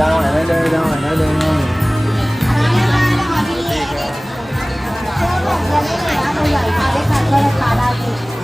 ได้ได้ได้ได้ได้ได้ได้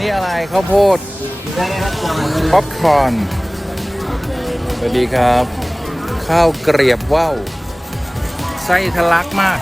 นี่อะไรข้าวโพดข้านป๊อปคอร์นสวัสดีครับ ข้าวเกรียบว่าวไส้ทะลักมาก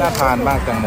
น่าทานมากแตงโม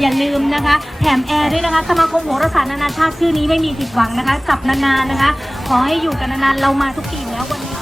อย่าลืมนะคะ แถมแอร์ด้วยนะคะ สมาคมโหราศาสตร์นานาชาติชื่อนี้ไม่มีผิดหวังนะคะกลับนานๆนะคะ ขอให้อยู่กันนานๆเรามาทุกปีอยู่แล้ววันนี้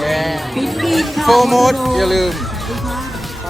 แย่โฟร์มูดอย่าลืม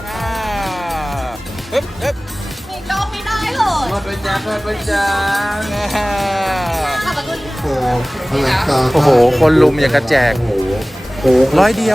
อ่าฮึบฮึบมีกล้องไม่ได้เลยหมดไปจ้าหมดไปจ้าโอ้พลังกาโอ้โห คนลุมอย่างกระแจกโอ้โหโอ้โหร้อยเดีย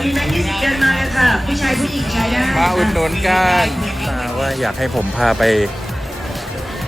วสุดฤทธิ์สุดเดชเลยอะมาอุดหนุนกันอ่าว่าอยากให้ผมพาไป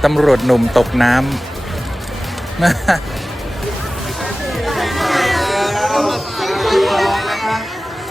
ตำรวจหนุ่มตกน้ำ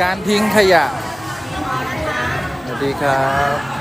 การทิ้งขยะ สวัสดีครับ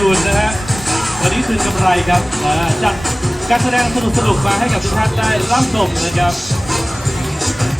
จูนนะฮะวันนี้คืนกำไรครับจัดการแสดงสนุกสนุกมาให้กับทุกท่านได้รับชมนะครับ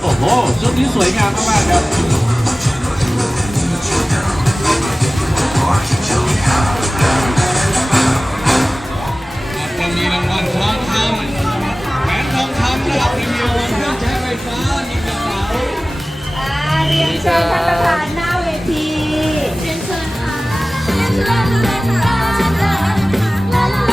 โอ้โหชุดนี้สวยงามมากๆครับ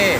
นี่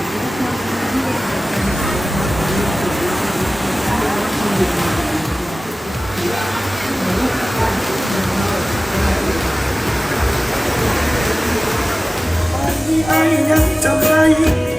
ไอ้ยังจำได้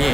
นี่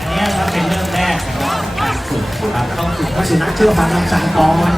อันนี้ครับเป็นเรื่องแรกนะครับการฝึกนะครับต้องฝึกว่าสุนัขเชื่อฟังคำสั่งก่อน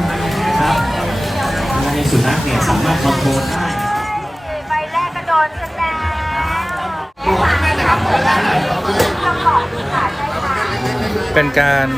นะครับในสุนัขเนี่ยสามารถคอนโทรลได้ใบแรกก็โดนฉันแล้ว เป็นการ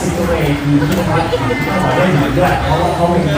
ซิเอทีที่วัดขอได้หน่อยด้วยเพราะว่าเขาไม่มี